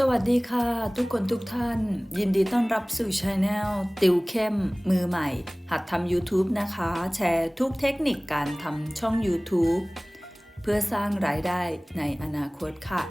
สวัสดีค่ะ ทุกคนทุกท่าน ยินดีต้อนรับสู่ช anel ติวเข้มมือใหม่ หัดทำ YouTube นะคะ แชร์ทุกเทคนิคการทำช่อง YouTube เพื่อสร้างรายได้ในอนาคตค่ะ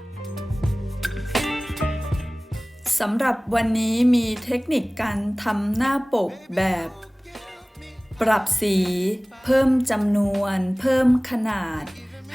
สำหรับวันนี้มีเทคนิคการทำหน้าปกแบบ ปรับสี เพิ่มจำนวน เพิ่มขนาด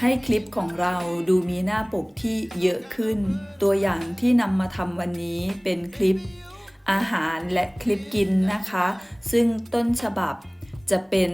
ให้คลิปของเราดูมีหน้าปกที่เยอะขึ้น ตัวอย่างที่นำมาทำวันนี้เป็นคลิปอาหารและคลิปกินนะคะ ซึ่งต้นฉบับจะเป็น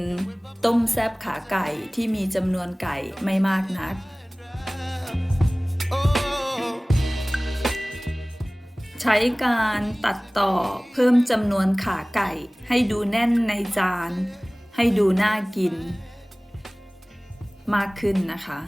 ต้มแซบขาไก่ที่มีจำนวนไก่ไม่มากนัก ใช้การตัดต่อเพิ่มจำนวนขาไก่ ให้ดูแน่นในจาน ให้ดูน่ากิน มากขึ้นนะคะ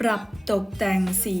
ปรับตกแต่งสี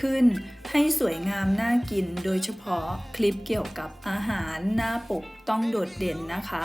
ขึ้นให้สวยงามน่ากินโดยเฉพาะคลิปเกี่ยวกับอาหารหน้าปกต้องโดดเด่นนะคะ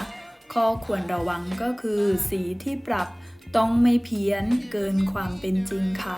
ข้อควรระวังก็คือสีที่ปรับต้องไม่เพี้ยนเกินความเป็นจริงค่ะ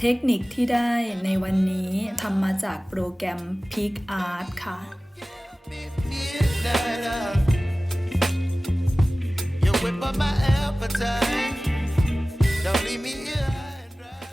เทคนิคที่ได้ในวันนี้ทำมาจากโปรแกรม Peak Art ค่ะ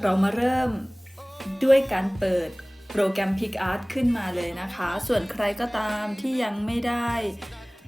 เรามาเริ่มด้วยการเปิดโปรแกรม PicArt ขึ้นมาเลยนะคะ ส่วนใครก็ตามที่ยังไม่ได้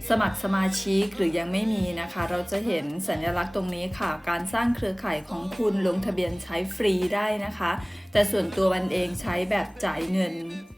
สมัครสมาชิกหรือยังไม่มีนะคะ เราจะเห็นสัญลักษณ์ตรงนี้ค่ะ การสร้างเครือข่ายของคุณลงทะเบียนใช้ฟรีได้นะคะ แต่ส่วนตัววันเองใช้แบบจ่ายเงิน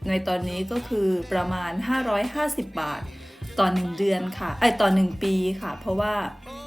ในตอนนี้ก็คือประมาณ 550 บาท ต่อ 1 เดือนค่ะไอต่อ 1 ปีค่ะ เพราะว่า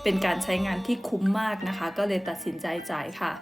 เป็นการใช้งานที่คุ้มมากนะคะ ก็เลยตัดสินใจจ่ายค่ะ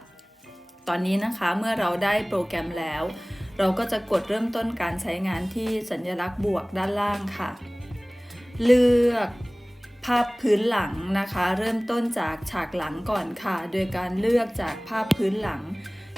ตอนนี้นะคะเมื่อเราได้โปรแกรมแล้ว เราก็จะกดเริ่มต้นการใช้งานที่สัญลักษณ์บวกด้านล่างค่ะ เลือกภาพพื้นหลังนะคะ เริ่มต้นจากฉากหลังก่อนค่ะ โดยการเลือกจากภาพพื้นหลัง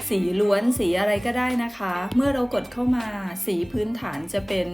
สีล้วนสีอะไรก็ได้นะคะ เมื่อเรากดเข้ามาสีพื้นฐานจะเป็น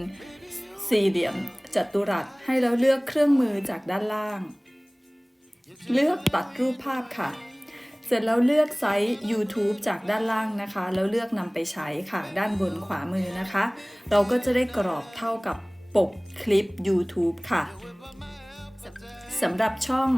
สี่เหลี่ยม จัตุรัสให้เราเลือกเครื่องมือจากด้านล่าง เลือกตัดรูปภาพค่ะ เสร็จแล้วเลือกไซส์ YouTube จากด้านล่างนะคะ แล้วเลือกนำไปใช้ค่ะ ด้านบนขวามือนะคะ เราก็จะได้กรอบเท่ากับปกคลิป YouTube ค่ะสำหรับช่อง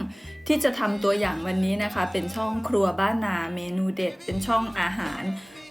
ที่จะทำตัวอย่างวันนี้นะคะ เป็นช่องครัวบ้านนาเมนูเด็ด เป็นช่องอาหาร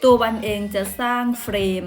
ตัววันเองจะสร้างเฟรม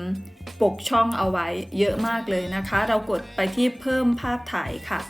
ปกช่องเอาไว้เยอะมากเลยนะคะ เรากดไปที่เพิ่มภาพถ่ายค่ะ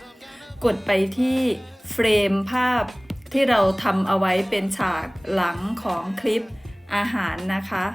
กดไปที่เฟรมภาพที่เราทำเอาไว้เป็นฉากหลังของคลิปอาหารนะคะ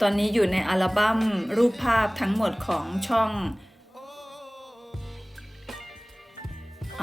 ตอนนี้อยู่ในอัลบั้มรูปภาพทั้งหมดของช่องอ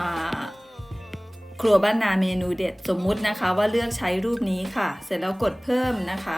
ครัวบ้านนาเมนูเด็ดสมมุตินะคะว่าเลือกใช้รูปนี้ค่ะ เสร็จแล้วกดเพิ่มนะคะ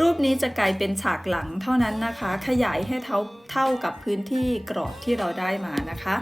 รูปนี้จะกลายเป็นฉากหลังเท่านั้นนะคะ ขยายให้เท่าเท่ากับพื้นที่กรอบที่เราได้มานะคะ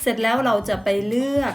เสร็จแล้วเราจะไปเลือก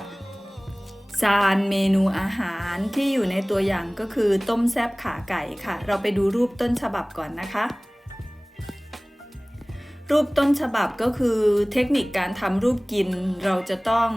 จานเมนูอาหารที่อยู่ในตัวอย่างก็คือต้มแซบขาไก่ค่ะ เราไปดูรูปต้นฉบับก่อนนะคะ รูปต้นฉบับก็คือเทคนิคการทำรูปกิน เราจะต้อง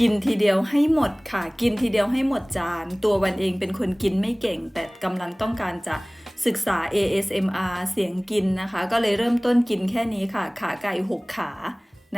กินทีเดียวให้หมดค่ะ กินทีเดียวให้หมดจาน ตัววันเองเป็นคนกินไม่เก่ง แต่กำลังต้องการจะ ศึกษา ASMR เสียงกินนะคะ ก็เลยเริ่มต้นกินแค่นี้ค่ะ ขาไก่หกขา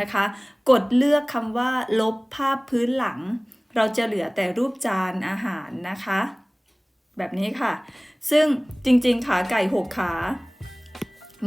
นะคะ กดเลือกคำว่าลบภาพพื้นหลัง เราจะเหลือแต่รูปจานอาหารนะคะ แบบนี้ค่ะ ซึ่งจริงๆ ขาไก่หกขา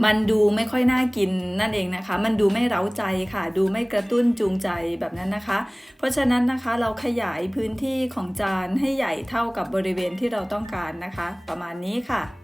มันดูไม่ค่อยน่ากินนั่นเองนะคะ มันดูไม่เร้าใจค่ะ ดูไม่กระตุ้นจูงใจแบบนั้นนะคะ เพราะฉะนั้นนะคะเราขยายพื้นที่ของจานให้ใหญ่เท่ากับบริเวณที่เราต้องการนะคะ ประมาณนี้ค่ะ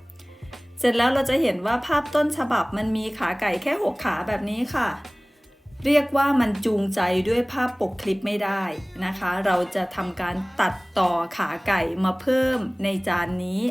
เสร็จแล้วเราจะเห็นว่าภาพต้นฉบับมันมีขาไก่แค่หกขาแบบนี้ค่ะ เรียกว่ามันจูงใจด้วยภาพปกคลิปไม่ได้นะคะ เราจะทำการตัดต่อขาไก่มาเพิ่มในจานนี้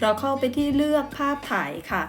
เราเข้าไปที่เลือกภาพถ่ายค่ะ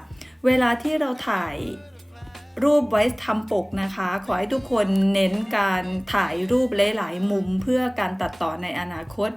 เวลาที่เราถ่าย รูปไว้ทำปกนะคะ ขอให้ทุกคนเน้นการถ่ายรูปหลาย ๆ มุมเพื่อการตัดต่อในอนาคต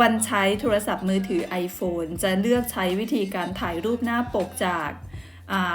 วันใช้โทรศัพท์มือถือ iPhone จะเลือกใช้วิธีการถ่ายรูปหน้าปกจาก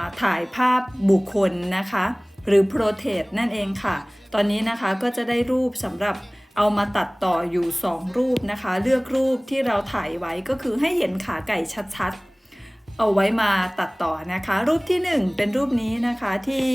าถ่ายภาพบุคคลนะคะ หรือ Protect นั่นเองค่ะ ตอนนี้นะคะก็จะได้รูปสำหรับเอามาตัดต่ออยู่ 2 รูปนะคะ เลือกรูปที่เราถ่ายไว้ก็คือให้เห็นขาไก่ชัดๆ เอาไว้มาตัดต่อนะคะ รูปที่ 1 เป็นรูปนี้นะคะที่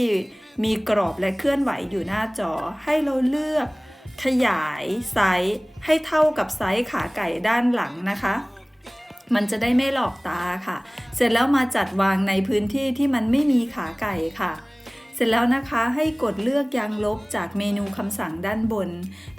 มีกรอบและเคลื่อนไหวอยู่หน้าจอ ให้เราเลือกขยายไซส์ให้เท่ากับไซส์ขาไก่ด้านหลังนะคะ มันจะได้ไม่หลอกตาค่ะ เสร็จแล้วมาจัดวางในพื้นที่ที่มันไม่มีขาไก่ค่ะ เสร็จแล้วนะคะให้กดเลือกยางลบจากเมนูคำสั่งด้านบน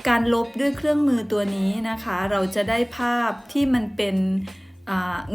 การลบด้วยเครื่องมือตัวนี้นะคะ เราจะได้ภาพที่มันเป็น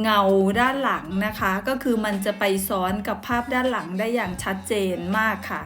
เงาด้านหลังนะคะ ก็คือมันจะไปซ้อนกับภาพด้านหลังได้อย่างชัดเจนมากค่ะ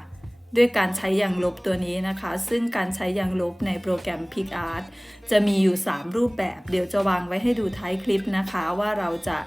ด้วยการใช้ยางลบตัวนี้นะคะ ซึ่งการใช้ยางลบในโปรแกรม PicArt จะมีอยู่ 3 รูปแบบ เดี๋ยวจะวางไว้ให้ดูท้ายคลิปนะคะว่าเราจะ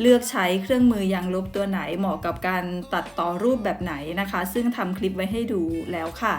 เลือกใช้เครื่องมือยางลบตัวไหนเหมาะกับการตัดต่อรูปแบบไหนนะคะ ซึ่งทำคลิปไว้ให้ดูแล้วค่ะ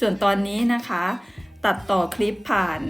ส่วนตอนนี้นะคะ ตัดต่อคลิปผ่าน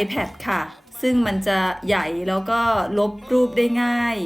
iPad ค่ะ ซึ่งมันจะใหญ่แล้วก็ลบรูปได้ง่าย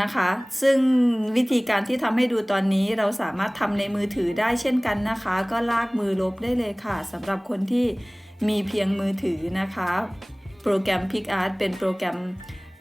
นะคะ ซึ่งวิธีการที่ทำให้ดูตอนนี้เราสามารถทำในมือถือได้เช่นกันนะคะ ก็ลากมือลบได้เลยค่ะสำหรับคนที่มีเพียงมือถือนะคะ โปรแกรม PicArt เป็นโปรแกรม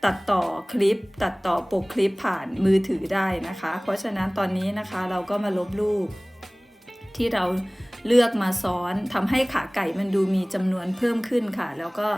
ตัดต่อคลิป ตัดต่อปกคลิปผ่านมือถือได้นะคะ เพราะฉะนั้นตอนนี้นะคะเราก็มาลบรูป ที่เราเลือกมาซ้อนทำให้ขาไก่มันดูมีจำนวนเพิ่มขึ้นค่ะ แล้วก็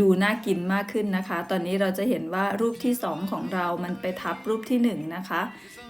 ดูน่ากินมากขึ้นนะคะ ตอนนี้เราจะเห็นว่ารูปที่ 2 ของเรามันไปทับรูปที่ 1 นะคะ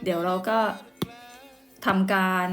เดี๋ยวเราก็ทำการ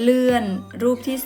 เลื่อนรูปที่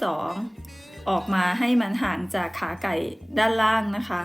2 ออกมาให้มันห่างจากขาไก่ด้านล่างนะคะ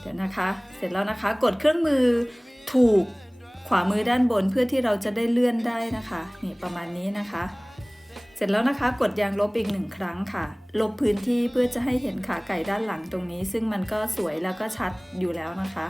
เดี๋ยวนะคะ เสร็จแล้วนะคะ กดเครื่องมือถูกขวามือด้านบนเพื่อที่เราจะได้เลื่อนได้นะคะ นี่ประมาณนี้นะคะ สร็จแล้วนะคะ กดยางลบอีกหนึ่งครั้งค่ะ ลบพื้นที่เพื่อจะให้เห็นขาไก่ด้านหลังตรงนี้ ซึ่งมันก็สวยแล้วก็ชัดอยู่แล้วนะคะ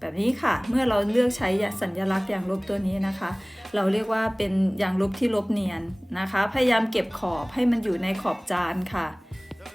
แบบนี้ค่ะ เมื่อเราเลือกใช้สัญลักษณ์ยางลบตัวนี้นะคะ เราเรียกว่าเป็นยางลบที่ลบเนียนนะคะ พยายามเก็บขอบให้มันอยู่ในขอบจานค่ะ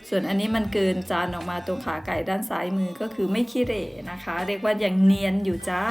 ส่วนอันนี้มันเกินจานออกมาตรงขาไก่ด้านซ้ายมือก็คือไม่ขี้เหร่นะคะ เรียกว่ายังเนียนอยู่จ้า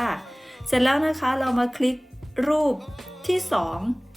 เสร็จแล้วนะคะเรามาคลิกรูปที่ 2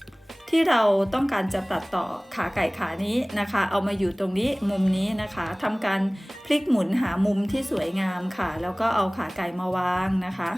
ที่เราต้องการจะตัดต่อขาไก่ขานี้นะคะ เอามาอยู่ตรงนี้มุมนี้นะคะทำการพลิกหมุนหามุมที่สวยงามค่ะ แล้วก็เอาขาไก่มาวางนะคะ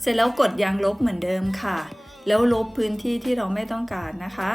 เสร็จแล้วกดยางลบเหมือนเดิมค่ะ แล้วลบพื้นที่ที่เราไม่ต้องการนะคะ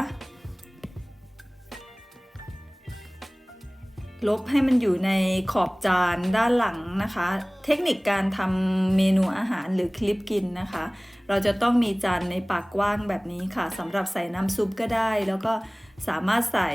ลบให้มันอยู่ในขอบจานด้านหลังนะคะ เทคนิคการทำเมนูอาหารหรือคลิปกินนะคะ เราจะต้องมีจานในปากกว้างแบบนี้ค่ะสำหรับใส่น้ำซุปก็ได้ แล้วก็สามารถใส่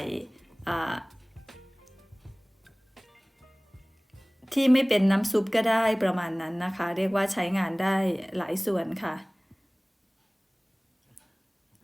ที่ไม่เป็นน้ำซุปก็ได้ประมาณนั้นนะคะ เรียกว่าใช้งานได้หลายส่วนค่ะ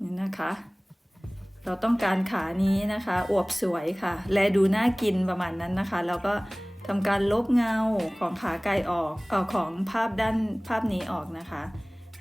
นี่นะคะ เราต้องการขานี้นะคะอวบสวยค่ะ และดูน่ากินประมาณนั้นนะคะ แล้วก็ทำการลบเงาของขาไก่ออกเออของภาพด้านภาพนี้ออกนะคะ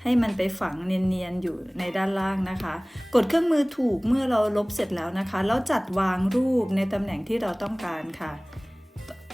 ให้มันไปฝังเนียนๆอยู่ในด้านล่างนะคะ กดเครื่องมือถูกเมื่อเราลบเสร็จแล้วนะคะ แล้วจัดวางรูปในตำแหน่งที่เราต้องการค่ะ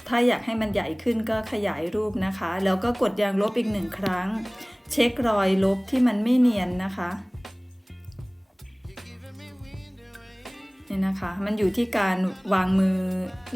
ถ้าอยากให้มันใหญ่ขึ้นก็ขยายรูปนะคะ แล้วก็กดยางลบอีกหนึ่งครั้ง เช็ครอยลบที่มันไม่เนียนนะคะ นี่นะคะ มันอยู่ที่การวางมือ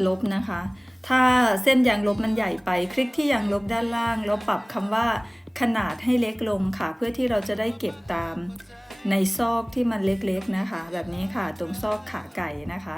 ลบนะคะ ถ้าเส้นยางลบมันใหญ่ไป คลิกที่ยางลบด้านล่าง แล้วปรับคำว่าขนาดให้เล็กลงค่ะ เพื่อที่เราจะได้เก็บตามในซอกที่มันเล็กๆนะคะ แบบนี้ค่ะตรงซอกขาไก่นะคะ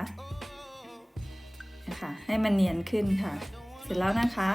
นะคะให้มันเนียนขึ้นค่ะ เสร็จแล้วนะคะ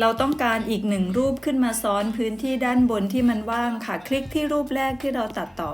เราต้องการอีกหนึ่งรูปขึ้นมาซ้อนพื้นที่ด้านบนที่มันว่างค่ะ คลิกที่รูปแรกที่เราตัดต่อ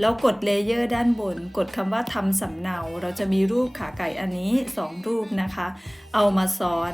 แล้วกดเลเยอร์ด้านบน กดคำว่าทำสำเนา เราจะมีรูปขาไก่อันนี้ 2 รูปนะคะ เอามาซ้อน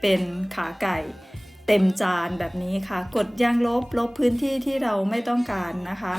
เป็นขาไก่เต็มจานแบบนี้ค่ะ กดย่างลบลบพื้นที่ที่เราไม่ต้องการนะคะ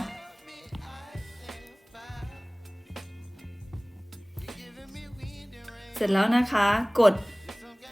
เสร็จแล้วนะคะ กด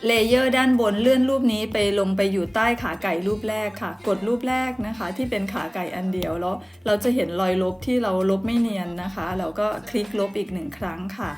เลเยอร์ด้านบนเลื่อนรูปนี้ไปลงไปอยู่ใต้ขาไก่รูปแรกค่ะ กดรูปแรกนะคะ ที่เป็นขาไก่อันเดียวแล้ว เราจะเห็นรอยลบที่เราลบไม่เนียนนะคะ เราก็คลิกลบอีกหนึ่งครั้งค่ะ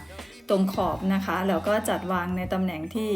ตรงขอบนะคะแล้วก็จัดวางในตำแหน่งที่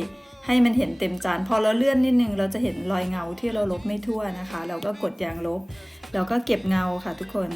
ให้มันเห็นเต็มจานพอเราเลื่อนนิดนึง เราจะเห็นรอยเงาที่เราลบไม่ทั่วนะคะ เราก็กดยางลบ แล้วก็เก็บเงาค่ะทุกคน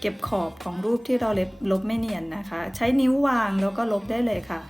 เก็บขอบของรูปที่เราเล็บลบไม่เนียนนะคะ ใช้นิ้ววางแล้วก็ลบได้เลยค่ะ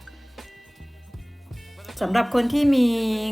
สำหรับคนที่มี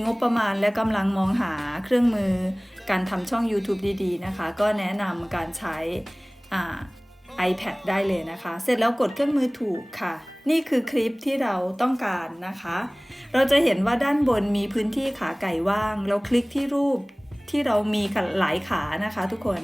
งบประมาณและกำลังมองหาเครื่องมือการทำช่อง YouTube ดีๆนะคะ ก็แนะนำการใช้ iPad ได้เลยนะคะ เสร็จแล้วกดเครื่องมือถูกค่ะ นี่คือคลิปที่เราต้องการนะคะ เราจะเห็นว่าด้านบนมีพื้นที่ขาไก่ว่าง เราคลิกที่รูปที่เรามีหลายขานะคะ ทุกคน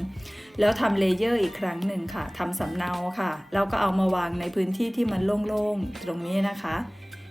แล้วทำเลเยอร์อีกครั้งหนึ่งค่ะทำสำเนาค่ะ แล้วก็เอามาวางในพื้นที่ที่มันโล่งๆ ตรงนี้นะคะ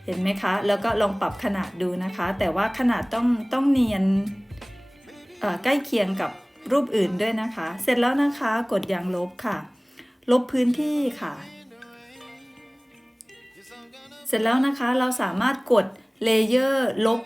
เห็นไหมคะ แล้วก็ลองปรับขนาดดูนะคะ แต่ว่าขนาดต้องต้องเนียนใกล้เคียงกับรูปอื่นด้วยนะคะ เสร็จแล้วนะคะกดยางลบค่ะ ลบพื้นที่ค่ะ เสร็จแล้วนะคะเราสามารถกดเลเยอร์ลบ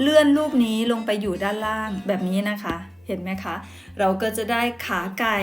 เลื่อนรูปนี้ลงไปอยู่ด้านล่างแบบนี้นะคะ เห็นไหมคะ เราก็จะได้ขาไก่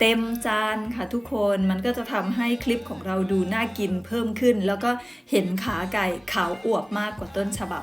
เต็มจานค่ะทุกคนมันก็จะทำให้คลิปของเราดูน่ากินเพิ่มขึ้น แล้วก็เห็นขาไก่ขาวอวบมากกว่าต้นฉบับ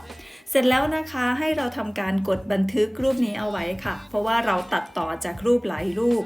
เสร็จแล้วนะคะให้เราทำการกดบันทึกรูปนี้เอาไว้ค่ะ เพราะว่าเราตัดต่อจากรูปหลายรูป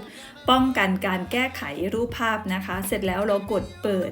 ป้องกันการแก้ไขรูปภาพนะคะ เสร็จแล้วเรากดเปิด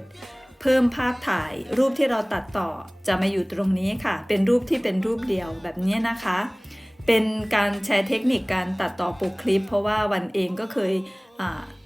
เพิ่มภาพถ่ายรูปที่เราตัดต่อจะมาอยู่ตรงนี้ค่ะ เป็นรูปที่เป็นรูปเดียวแบบนี้นะคะ เป็นการแชร์เทคนิคการตัดต่อปกคลิป เพราะว่าวันเองก็เคย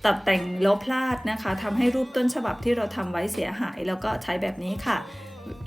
ตัดแต่งแล้วพลาดนะคะทำให้รูปต้นฉบับที่เราทำไว้เสียหาย แล้วก็ใช้แบบนี้ค่ะ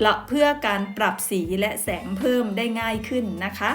และเพื่อการปรับสีและแสงเพิ่มได้ง่ายขึ้นนะคะ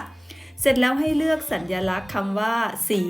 เสร็จแล้วให้เลือกสัญญลักษณ์คำว่า สี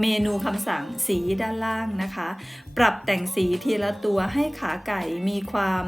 เมนูคำสั่งสีด้านล่างนะคะ ปรับแต่งสีทีละตัวให้ขาไก่มีความ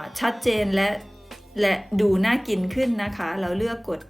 าชัดเจนและและดูน่ากินขึ้นนะคะ เราเลือกกด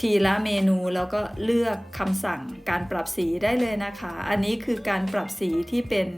ทีละเมนูแล้วก็เลือกคำสั่งการปรับสีได้เลยนะคะ อันนี้คือการปรับสีที่เป็น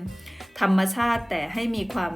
ธรรมชาติแต่ให้มีความ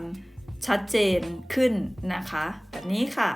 ชัดเจนขึ้นนะคะ แบบนี้ค่ะ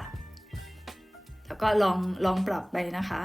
แล้วก็ลองลองปรับไปนะคะ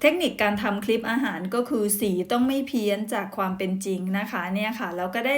เทคนิคการทำคลิปอาหารก็คือสีต้องไม่เพี้ยนจากความเป็นจริงนะคะเนี่ยค่ะเราก็ได้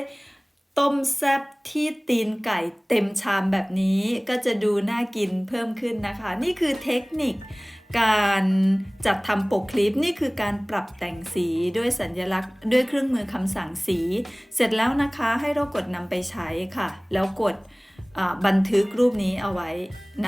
ต้มแซบที่ตีนไก่เต็มชามแบบนี้ก็จะดูน่ากินเพิ่มขึ้นนะคะ นี่คือเทคนิค การจัดทำปกคลิปนี่คือการปรับแต่งสีด้วยสัญลักษณ์ ด้วยเครื่องมือคำสั่งสี เสร็จแล้วนะคะให้เรากดนำไปใช้ค่ะ แล้วกดบันทึกรูปนี้เอาไว้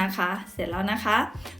นะคะ เสร็จแล้วนะคะ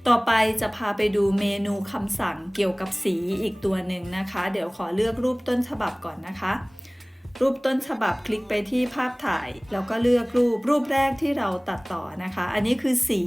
ต่อไปจะพาไปดูเมนูคำสั่งเกี่ยวกับสีอีกตัวหนึ่งนะคะ เดี๋ยวขอเลือกรูปต้นฉบับก่อนนะคะ รูปต้นฉบับคลิกไปที่ภาพถ่าย แล้วก็เลือกรูปรูปแรกที่เราตัดต่อนะคะ อันนี้คือสี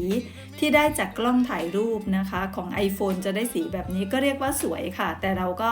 ที่ได้จากกล้องถ่ายรูปนะคะ ของ iPhone จะได้สีแบบนี้ก็เรียกว่าสวยค่ะ แต่เราก็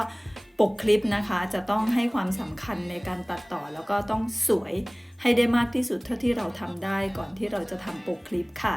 ปกคลิปนะคะ จะต้องให้ความสำคัญในการตัดต่อ แล้วก็ต้องสวยให้ได้มากที่สุดเท่าที่เราทำได้ก่อนที่เราจะทำปกคลิปค่ะ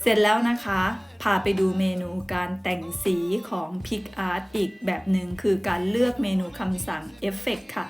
เสร็จแล้วนะคะ พาไปดูเมนูการแต่งสีของ PicArt อีกแบบหนึ่งคือการเลือกเมนูคำสั่ง Effect ค่ะ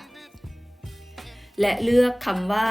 และเลือกคำว่า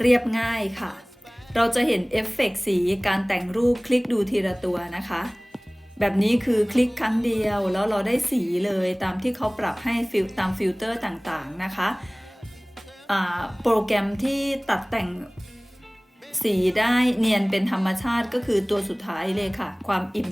เรียบง่ายค่ะ เราจะเห็นเอฟเฟกต์สีการแต่งรูปคลิกดูทีละตัวนะคะ แบบนี้คือคลิกครั้งเดียว แล้วเราได้สีเลยตามที่เขาปรับให้ฟิลตามฟิลเตอร์ต่างๆนะคะโปรแกรมที่ตัดแต่งสีได้เนียนเป็นธรรมชาติก็คือตัวสุดท้ายเลยค่ะ ความอิ่ม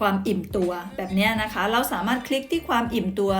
ความอิ่มตัวแบบนี้นะคะ เราสามารถคลิกที่ความอิ่มตัว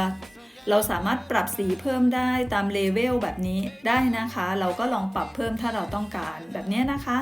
เราสามารถปรับสีเพิ่มได้ตามเลเวลแบบนี้ได้นะคะ เราก็ลองปรับเพิ่มถ้าเราต้องการแบบนี้นะคะ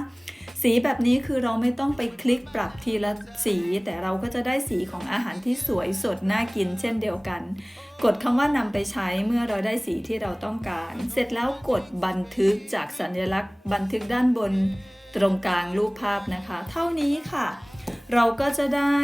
สีแบบนี้คือเราไม่ต้องไปคลิกปรับทีละสี แต่เราก็จะได้สีของอาหารที่สวยสดน่ากิน เช่นเดียวกัน กดคำว่านำไปใช้เมื่อเราได้สีที่เราต้องการ เสร็จแล้วกดบันทึกจากสัญลักษณ์ บันทึกด้านบนตรงกลางรูปภาพนะคะ เท่านี้ค่ะ เราก็จะได้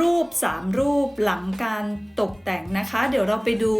รูป 3 รูปหลังการตกแต่งนะคะ เดี๋ยวเราไปดู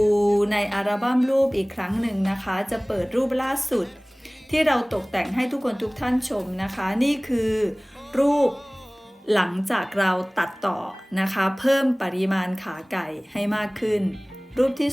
ในอัลบั้มรูปอีกครั้งหนึ่งนะคะ จะเปิดรูปล่าสุด ที่เราตกแต่งให้ทุกคนทุกท่านชมนะคะ นี่คือรูปหลังจากเราตัดต่อนะคะ เพิ่มปริมาณขาไก่ให้มากขึ้น รูปที่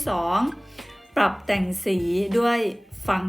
2 ปรับแต่งสีด้วยฟัง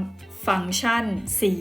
ฟังก์ชันสี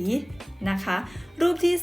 นะคะ รูปที่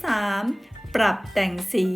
3 ปรับแต่งสี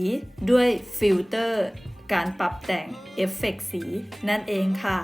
ด้วยฟิลเตอร์ การปรับแต่งเอฟเฟกต์สีนั่นเองค่ะ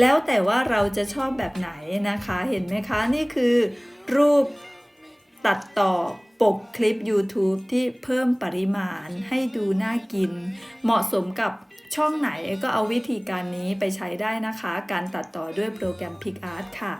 แล้วแต่ว่าเราจะชอบแบบไหนนะคะ เห็นไหมคะนี่คือรูปตัดต่อปกคลิป YouTube ที่เพิ่มปริมาณให้ดูน่ากิน เหมาะสมกับช่องไหนก็เอาวิธีการนี้ไปใช้ได้นะคะ การตัดต่อด้วยโปรแกรม PicArt ค่ะ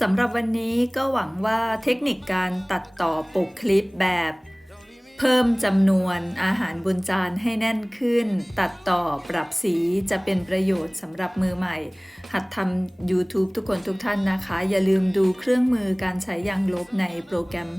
สำหรับวันนี้ก็หวังว่าเทคนิคการตัดต่อปกคลิปแบบ เพิ่มจำนวนอาหารบนจานให้แน่นขึ้น ตัดต่อปรับสีจะเป็นประโยชน์สำหรับมือใหม่ หัดทำ YouTube ทุกคนทุกท่านนะคะ อย่าลืมดูเครื่องมือการใช้ยางลบในโปรแกรม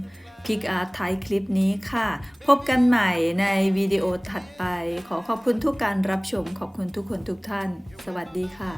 Click Art ท้ายคลิปนี้ค่ะ พบกันใหม่ในวิดีโอถัดไป ขอขอบคุณทุกการรับชม ขอบคุณทุกคนทุกท่าน สวัสดีค่ะ